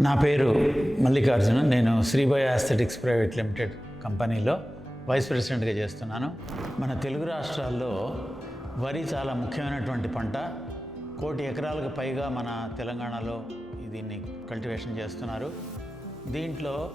నా పేరు మల్లికార్జున. నేను శ్రీభయ ఆస్థెటిక్స్ ప్రైవేట్ లిమిటెడ్ కంపెనీలో వైస్ ప్రెసిడెంట్గా చేస్తున్నాను. మన తెలుగు రాష్ట్రాల్లో వరి చాలా ముఖ్యమైనటువంటి పంట. కోటి ఎకరాలకు పైగా మన తెలంగాణలో దీన్ని కల్టివేషన్ చేస్తున్నారు. దీంట్లో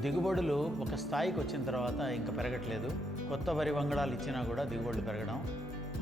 దిగుబడులు ఒక స్థాయికి వచ్చిన తర్వాత ఇంకా పెరగట్లేదు. కొత్త వరి వంగడాలు ఇచ్చినా కూడా దిగుబడులు పెరగడం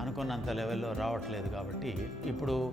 అనుకున్నంత లెవెల్లో రావట్లేదు కాబట్టి ఇప్పుడు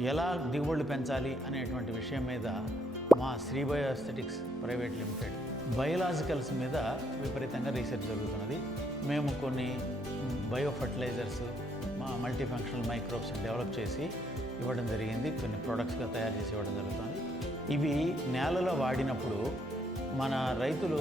ఎలా దిగుబడులు పెంచాలి అనేటువంటి విషయం మీద మా Shri Biosthetics Private Limited biologicals మీద విపరీతంగా రీసెర్చ్ జరుగుతున్నది. మేము కొన్ని బయో ఫర్టిలైజర్స్ మా మల్టీఫంక్షనల్ మైక్రోబ్స్ డెవలప్ చేసి ఇవ్వడం జరిగింది. కొన్ని ప్రొడక్ట్స్గా తయారు చేసి ఇవ్వడం జరుగుతుంది. ఇవి నేలలో వాడినప్పుడు మన రైతులు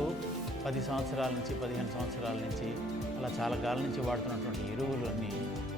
పది సంవత్సరాల నుంచి పదిహేను సంవత్సరాల నుంచి అలా చాలా కాలం నుంచి వాడుతున్నటువంటి ఎరువులన్నీ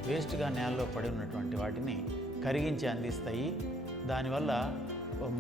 వేస్ట్గా నేలలో పడి ఉన్నటువంటి వాటిని కరిగించి అందిస్తాయి. దానివల్ల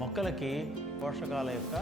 మొక్కలకి పోషకాల యొక్క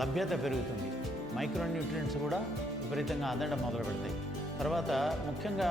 లభ్యత పెరుగుతుంది. మైక్రో న్యూట్రియంట్స్ కూడా విపరీతంగా అందడం మొదలు పెడతాయి. తర్వాత ముఖ్యంగా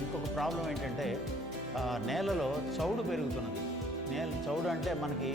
ఇంకొక ప్రాబ్లం ఏంటంటే నేలలో చౌడు పెరుగుతున్నది. నేల చౌడు అంటే మనకి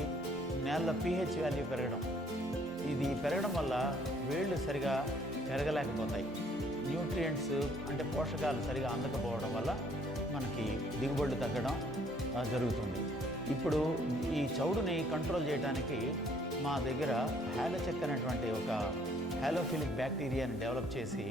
నేలలో పీహెచ్ వాల్యూ పెరగడం. ఇది పెరగడం వల్ల వేళ్ళు సరిగా పెరగలేకపోతాయి. న్యూట్రియంట్స్ అంటే పోషకాలు సరిగా అందకపోవడం వల్ల మనకి దిగుబడులు తగ్గడం జరుగుతుంది. ఇప్పుడు ఈ చౌడుని కంట్రోల్ చేయడానికి మా దగ్గర హ్యాలోచెక్ అనేటువంటి ఒక హ్యాలోఫిలిక్ బ్యాక్టీరియాని డెవలప్ చేసి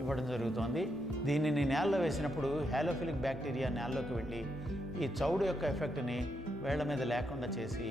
ఇవ్వడం జరుగుతోంది. దీనిని నేలలో వేసినప్పుడు హ్యాలోఫిలిక్ బ్యాక్టీరియా నేలలోకి వెళ్ళి ఈ చౌడు యొక్క ఎఫెక్ట్ని వేళ్ళ మీద లేకుండా చేసి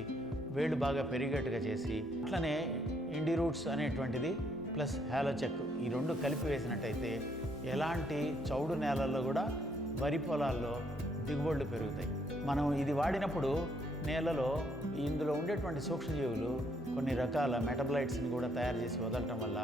వేళ్ళు బాగా పెరిగేట్టుగా చేసి అట్లనే ఇండి రూట్స్ అనేటువంటిది ప్లస్ హ్యాలోచెక్ ఈ రెండు కలిపి వేసినట్టయితే ఎలాంటి చౌడు నేలల్లో కూడా వరి పొలాల్లో దిగుబడులు పెరుగుతాయి. మనం ఇది వాడినప్పుడు నేలలో ఇందులో ఉండేటువంటి సూక్ష్మజీవులు కొన్ని రకాల మెటబలైట్స్ని కూడా తయారు చేసి వదలటం వల్ల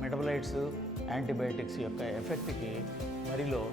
మెటబలైట్స్ యాంటీబయాటిక్స్ యొక్క ఎఫెక్ట్కి వరిలో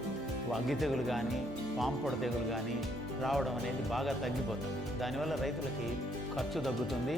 అగ్గి తెగులు కానీ పాంపొడ తెగులు కానీ రావడం అనేది బాగా తగ్గిపోతుంది. దానివల్ల రైతులకి ఖర్చు తగ్గుతుంది.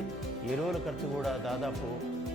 ఎరువుల ఖర్చు కూడా దాదాపు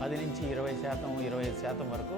పది నుంచి ఇరవై శాతం ఇరవై ఐదు శాతం వరకు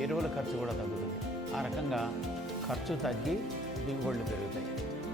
ఎరువుల ఖర్చు కూడా తగ్గుతుంది. ఆ రకంగా ఖర్చు తగ్గి దిగుబడులు పెరుగుతాయి.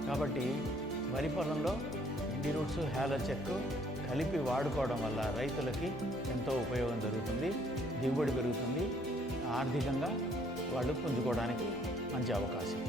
కాబట్టి వరి పొలంలో ఇండి రూట్స్ హ్యాలో చెక్ కలిపి వాడుకోవడం వల్ల రైతులకి ఎంతో ఉపయోగం జరుగుతుంది దిగుబడి పెరుగుతుంది ఆర్థికంగా వాళ్ళు పుంజుకోవడానికి మంచి అవకాశం.